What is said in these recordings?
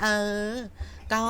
เออ ก็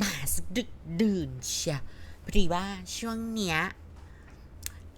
มาสดึกดื่นเชียพอดีว่าช่วงเนี้ย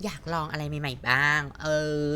อยากลองอะไรใหม่ ๆ บ้าง เออ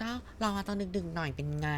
ก็ลองมาตอนดึกๆหน่อยเป็นไง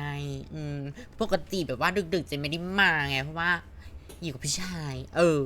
อืม ปกติแบบว่าดึกๆจะไม่ได้มาไง เพราะว่า อยู่กับพี่ชาย เออ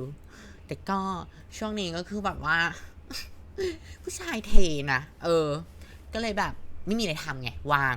แต่ก็ช่วงนี้ก็คือแบบว่า ผู้ชายเทนะ เออ ก็เลยแบบไม่มีอะไรทำไงว่าง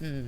อืม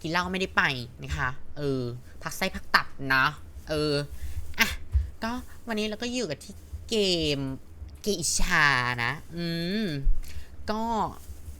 กินเหล้าก็ไม่ได้ไปนะคะ เออ พักไส้พักตับเนาะ เออ อะ ก็วันนี้เราก็อยู่กับที่เกมเกอิชานะ อืม ก็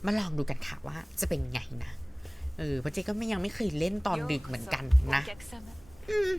มาลองดูกันค่ะว่าจะเป็นไงนะ เออพรเจก็ไม่ยังไม่เคยเล่นตอนดึกเหมือนกันนะอืม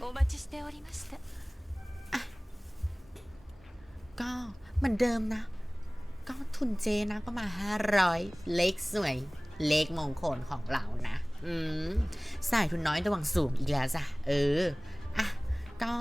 อะก็เหมือนเดิมนะ ก็ทุนเจนะก็มาห้าร้อยเล็กสวย เล็กมงคลของเรานะ อืมใส่ทุนน้อยระวังสูงอีกแล้วจ้ะ เออ อะ ก็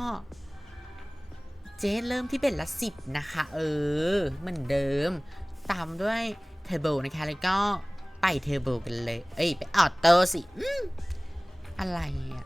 เจ๊เริ่มที่เป็นละสิบนะคะ เออ เหมือนเดิม ตามด้วยเทเบิลนะคะ แล้วก็ไปเทเบิลกันเลย เอ้ย ไปออโต้สิอืมอะไรอะ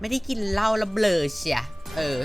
ไม่ได้กินเหล้าแล้วเบลอเชียเออ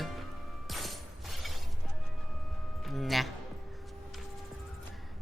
นะ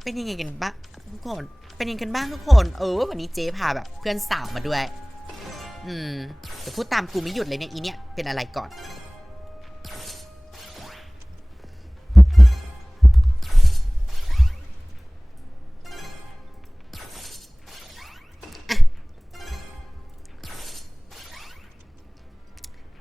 เป็นยังไงกันบ้างทุกคน เป็นยังไงกันบ้างทุกคน เออ วันนี้เจ๊พาแบบ เพื่อนสาวมาด้วย อืมเดี๋ยวพูดตามกูไม่หยุดเลยเนี่ยอีเนี่ย เป็นอะไรก่อน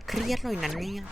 เครียดเลยนั้นเนี่ย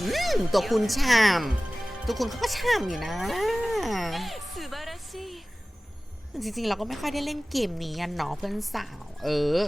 อืมตัวคุณชาม ตัวคุณเขาก็ชามอยู่นะ จริงๆ เราก็ไม่ค่อยได้เล่นเกมนี้กันเนาะเพื่อนสาว เออ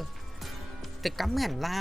แต่ก็เหมือนว่า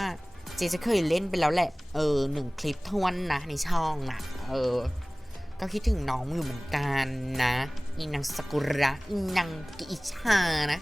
เจจะเคยเล่นไปแล้วแหละ เออหนึ่งคลิปทวนนะ ในช่องนะเออ ก็คิดถึงน้องอยู่เหมือนกันนะอีนางสกุระอีนางกิชานะ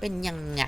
เป็นยังไง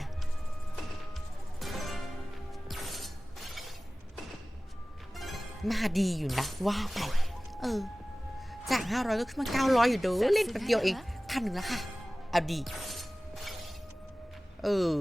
มาดีอยู่นะว่าไปเออ จากห้าร้อยก็ขึ้นมาเก้าร้อยอยู่เด้อเล่นแป๊บเดียวเองพันหนึ่งแล้วค่ะ เอาดี เออ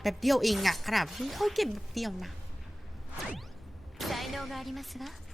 แป๊บเดียวเองอะขนาดเพิ่เข้าเก็บแป๊บเดียวนะ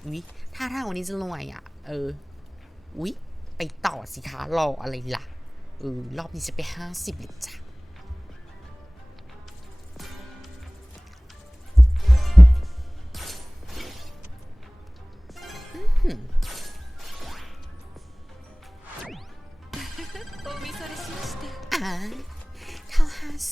อุ้ยถ้าท่างวันนี้จะรวยอะเอออุ้ยไปต่อสิคะรออะไรล่ะเออรอบนี้จะไปห้าสิบเลยจ้ะ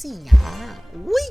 54อะอุ้ย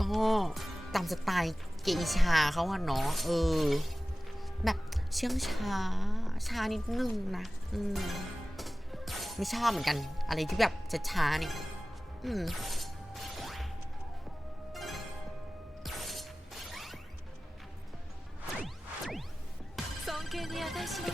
ก็ตามสไตล์เกอิชาเขาอะเนาะเออ แบบเชื่องช้า ช้านิดนึงนะอืมไม่ชอบเหมือนกัน อะไรที่แบบจะช้าๆเนี่ย อืม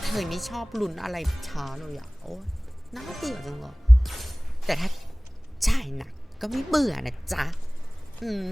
เธอไม่ชอบลุ้นอะไรช้าเลยอะโอ้น่าเบื่อจังเลยแต่ถ้าจ่ายหนักก็ไม่เบื่อนะจ๊ะ อืม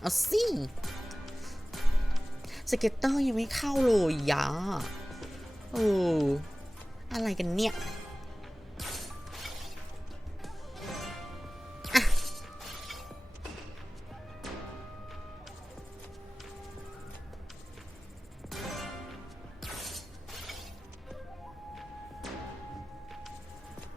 เอาสิสเก็ตเตอร์ยังไม่เข้าเลยยะโอ้อะไรกันเนี่ย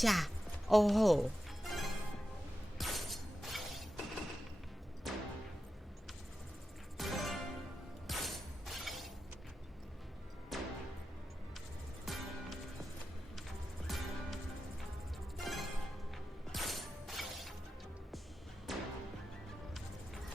ชะโอ้โห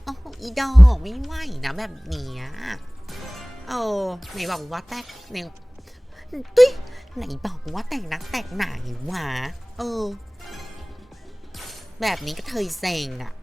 โอ้โหอีดอกไม่ไหวนะแบบเนี้ยโอ้ไหนบอกว่าแตกไหนตุ้ย ไหนบอกว่าแต่งนักแต่งหนาอยู่หวะเออ แบบนี้ก็เทยเซ็งอะ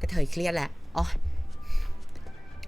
ก็เทยเครียดแหละอ๋อ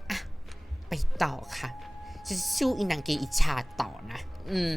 อะไปต่อค่ะจะชู้อินังเกอิชาต่อนะ อืม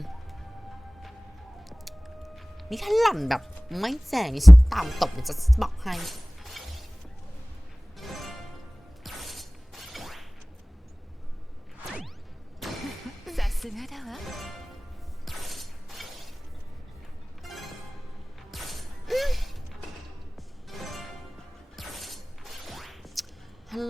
นี่ถ้าหล่อนแบบไม่แจงนี่ฉันตามตบจะบอกให้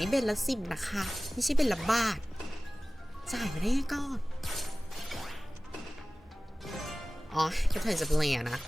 นี่เบ็ดละสิบนะคะ ไม่ใช่เบนละบาท จ่ายมาได้ก่อน อ๋อก็ถ่ายจะเปลี่ยนนะ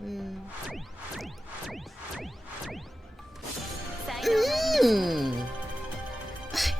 อืม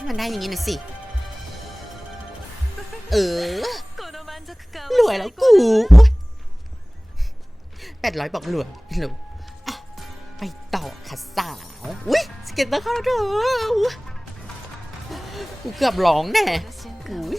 มันได้อย่างนี้นะสิ เออรวยแล้วกูแปดร้อยบอกรวยไรู้ ไปต่อค่ะสาวอุ้ยสเก็ตเตอร์เข้าแล้วกูเกือบร้องแน่อุ้ย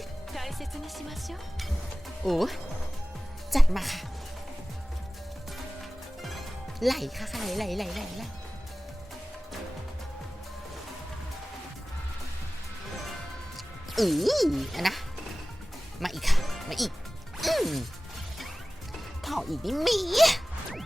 โอ้จัดมาค่ะ ไหลค่ะค่ะไหลไหลไหลไหลอืออันนะ มาอีกค่ะ มาอีก อือถออีกได้มี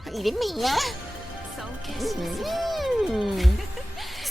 ถออีกได้มีอะ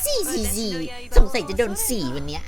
สี่สี่สี่สงสัยจะโดนสี่วันเนี้ย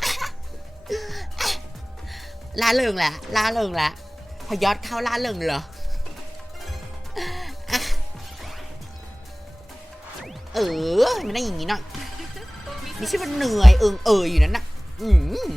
ล่าเริงละล่าเริงละพยอดเข้าล่าเริงเหรอ เออมันได้อย่างงี้หน่อยไม่ใช่มันเหนื่อยเอิงเอยอยู่นั่นน่ะ อืม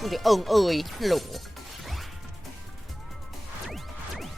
มันจะเอิงเอยหลง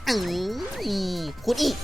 เออคุณอีก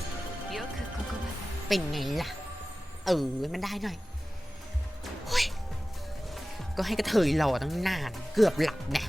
เป็นไงล่ะ เออ มันได้หน่อยอยก็ให้กระเทยรอตั้งนาน เกือบหลับนะ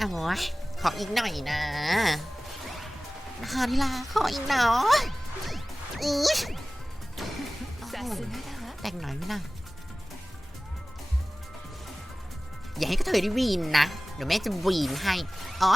อ๋อขออีกหน่อยนะฮานิลาขออีกหน่อยอีแต่งหน่อยไม่น่าอย่าให้กระเทยได้วีนนะ เดี๋ยวแม่จะวีนให้ อ๋อ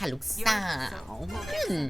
ค่ะลูกสาวอืม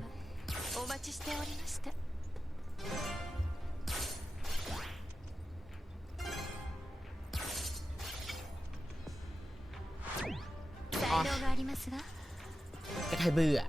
กระเทยเบื่อ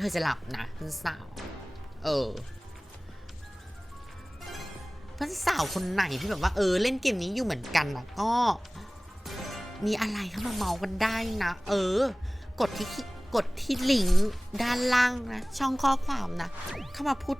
เธอจะหลับนะพันสาว เออพันสาวคนไหนที่แบบว่าเออเล่นเกมนี้อยู่เหมือนกันนะก็ มีอะไรเข้ามาเมากันได้นะ เออ กดที่กดที่ลิงก์ด้านล่างนะ ช่องข้อความนะ เข้ามาพูด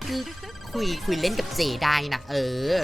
คุยคุยเล่นกับเจได้นะ เออ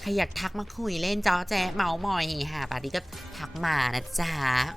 ใครอยากทักมาคุยเล่นจอแจเมาส์มอยเฮฮาปาร์ตี้ก็ทักมานะจ๊ะ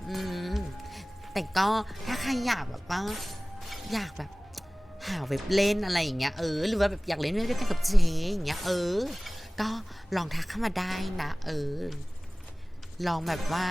อืมแต่ก็ถ้าใครอยากแบบว่าอยากแบบหาเว็บเล่นอะไรอย่างเงี้ยเออหรือว่าแบบอยากเล่นเว็บด้วยกันกับเจอย่างเงี้ยเออ ก็ลองทักเข้ามาได้นะ เออ ลองแบบว่า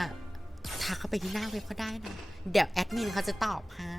ทักเข้าไปที่หน้าเว็บเขาได้นะ เดี๋ยวแอดมินเขาจะตอบให้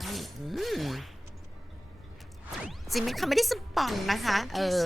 จิงไหมคะไม่ได้สปอนนะคะ เออ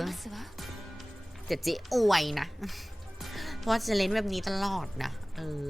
เดี๋ยวจิอวยนะ เพราะจะเล่นแบบนี้ตลอดนะ เออ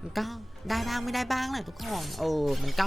มันก็ได้บ้างไม่ได้บ้างแหละทุกคนเออ มันก็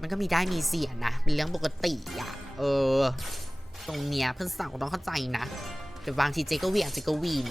มันก็มีได้มีเสียนะเป็นเรื่องปกติอะ เออ ตรงเนี้ยเพื่อนสาวต้องเข้าใจนะแต่บางทีเจก็เวียงเจก็วีน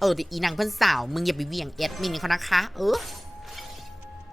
เออเดี๋อีนางเพื่อนสาว มึงอย่าไปเวียงเอดมินเขานะคะ เออ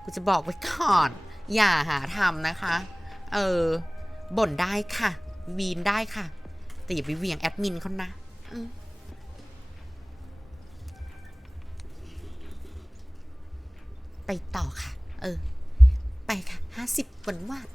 กูจะบอกไว้ก่อน อย่าหาทำนะคะ เออ บ่นได้ค่ะ วีนได้ค่ะ แต่อย่าไปเวียงแอดมินเขานะไปต่อค่ะ เออ ไปค่ะห้าสิบวันวาด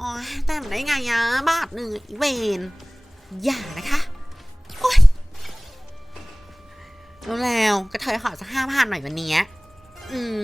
อ๋อแต่มได้ไงอะบาทหนึ่งเวนอย่านะคะ โอ้ยแล้วแล้วก็เธอขอสักห้าพันหน่อยวันนี้อืม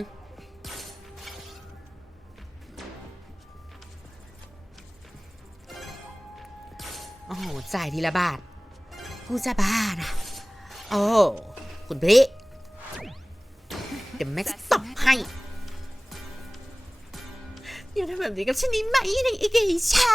โอ้โหจ่ายทีละบาท กูจะบ้านะ โอ้คุณพี่เดี๋ยวแม็กซ์ตบให้อย่าทำแบบนี้กับฉันนี้ไหมในเอกชา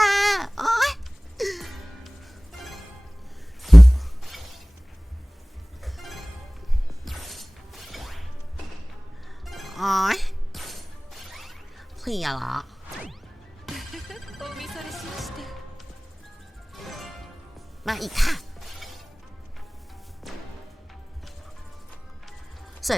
โอ้ยโอ้ยเพียละมาอีกค่ะ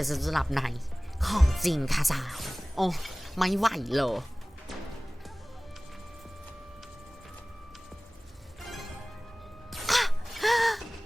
เสร็จจะหลับไหนของจริงค่ะสาวโอ้ไม่ไหวเลย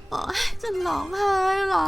โอ๊ยจะร้องไห้เหรอ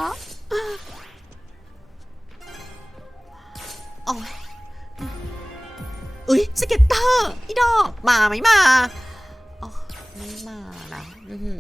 โอ้ยอุ้ยสเก็ตเตอร์อีดอกมาไหมมาอ๋อไม่มานะอื้อหือ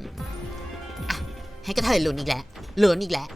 อะให้กระเทยหลุนอีกแล้วหลุนอีกแล้ว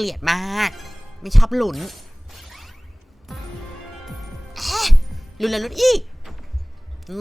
เกลียดมาก ไม่ชอบหลุนหลุนแล้วหลุนอีก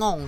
งง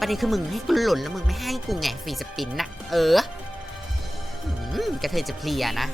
ประเด็นคือมึงให้กูหลุนแล้วมึงไม่ให้กูแงฟรีสปินน่ะ เออกระเทยจะเพลียนะ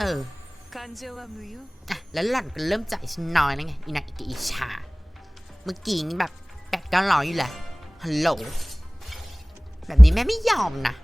เอออะแล้วหล่อนก็เริ่มใจฉันน้อยแล้วไงอีนักอีกอีชา เมื่อกี้แบบแปดก้าร้อยอยู่แหละฮัลโหล แบบนี้แม่ไม่ยอมนะ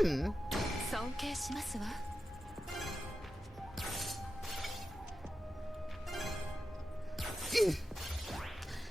尊敬しますわ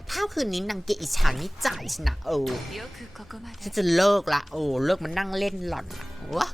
ถ้าคืนนี้นางเกอิชานี่จ่ายฉันนะเออ よくここまで ฉันจะเลิกละโอ้เลิกมานั่งเล่นหล่อนละวะ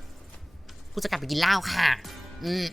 กูจะกลับไปกินเหล้าค่ะ อืม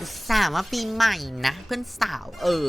อุตส่าห์ว่าปีใหม่นะ เพื่อนสาว เออ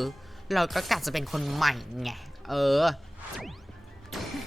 เราก็กะจะเป็นคนใหม่ไง เออ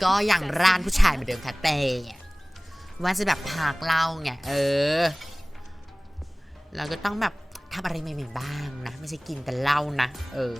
ก็อย่างร้านผู้ชายเหมือนเดิมค่ะแต่ว่าจะแบบพากเล้าไงเออ เราก็ต้องแบบทำอะไรใหม่ๆบ้างนะ ไม่ใช่กินแต่เหล้านะเออ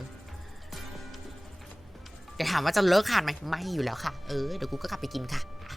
จะถามว่าจะเลิกขาดไหมไม่อยู่แล้วค่ะ เออเดี๋ยวกูก็กลับไปกินค่ะอะ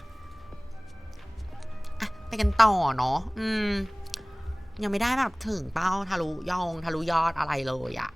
อะไปกันต่อเนาะอืม ยังไม่ได้แบบถึงเป้าทะลุยองทะลุยอดอะไรเลยอะ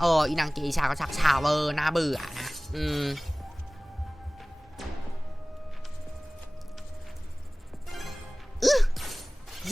เอออีนางเกอิชาก็ชักชาเวอร์น่าเบื่อนะอืม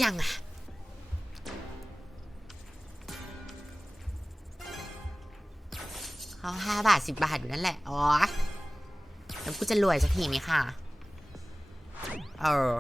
ยังอะเขาห้าบาทสิบบาทอยู่นั่นแหละ อ๋อ แล้วกูจะรวยสักทีไหมค่ะ เออ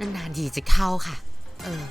นานๆดีจะเข้าค่ะ เออ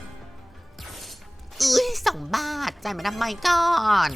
อ้ยสองบาทจ่ายมาทำไมก่อน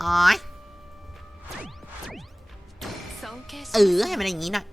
อ๋อเออให้มันอย่างนี้หน่อย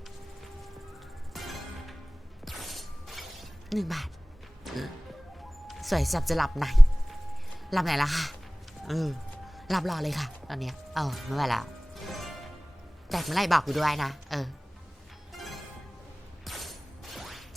หนึ่งบาทสวยจับจะหลับไหนหลับไหนละคะเออหลับรอเลยค่ะ ตอนเนี้ยเออไม่ไหวแล้วแต่เมื่อไรบอกกูด้วยนะเออ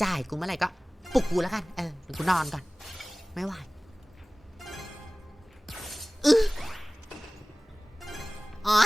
จ่ายกูเมื่อไรก็ปลุกกูแล้วกัน เออกูนอนก่อน ไม่ไหว อ๋อ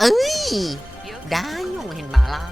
เอ้ย ได้อยู่เห็นมาล่ะ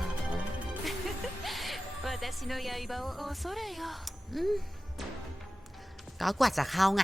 ก็กว่าจะเข้าไง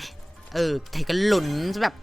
เออไทยก็หลุนแบบ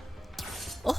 โอ้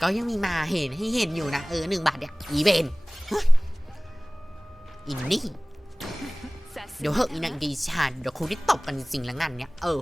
ก็ยังมีมาเห็นให้เห็นอยู่นะ เออหนึ่งบาทเนี่ย อีเวนอินนี่ เดี๋ยวเหอะอีนางกีชาเดี๋ยวครูได้ตบกันจริงๆแล้วงานเนี้ยเออ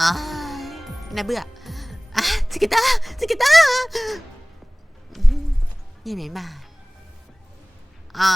อ้าน่าเบื่ออะสกิต้าสกิต้ายังไม่มาอ่า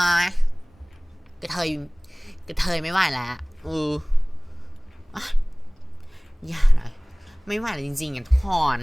กระเทยกระเทยไม่ไหวแล้วเอออะอย่าเลยไม่ไหวแล้วจริงๆอะทุกคน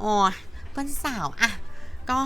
โอ้ยเพื่อนสาวอะก็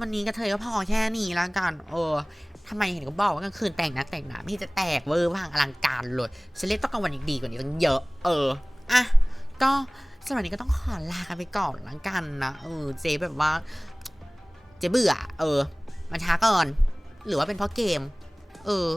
วันนี้กระเทยก็พอแค่นี้แล้วกัน เออทำไมเห็นก็บอกว่ากลางคืนแต่งนะแต่งหนาไม่จะแตกเวอร์ว่างอลังการเลยฉันเล่นต้องกลางวันอีกดีกว่านี้ตั้งเยอะ เออ อะ ก็สำหรับนี้ก็ต้องขอลากันไปก่อนแล้วกันนะเออเจ๊แบบว่า เจ๊เบื่อ เออ มันช้าก่อน หรือว่าเป็นเพราะเกม เออ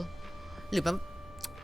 หรือมัน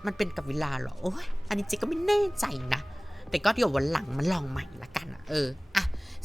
มันเป็นกับเวลาเหรอโอ้ยอันนี้เจ๊ก็ไม่แน่ใจนะแต่ก็เดี๋ยววันหลังมันลองใหม่ละกันอะเอออะ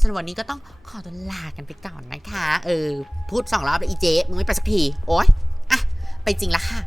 สวันนี้ก็ต้องขอตัวลากันไปก่อนนะคะ เออ พูดสองรอบแล้วอีเจ๊มึงไม่ไปสักที โอ๊ย อะ ไปจริงละค่ะ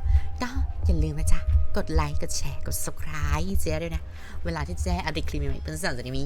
ก็อย่าลืมนะจ๊ะ กดไลค์ กดแชร์ กด subscribe เจ๊ด้วยนะ เวลาที่เจ๊อัปเดตคลิปใหม่ๆเพื่อนๆจะได้มี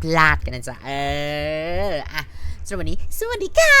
พลาดกันนะจ๊ะ เออ อะสำหรับวันนี้ สวัสดีค่ะ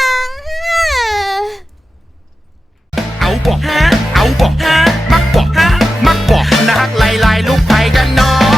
เอาบอกฮะเอาบอกฮะมักบอกฮะมักบอกนะฮักไล่ไล่ลูกไปกันนอน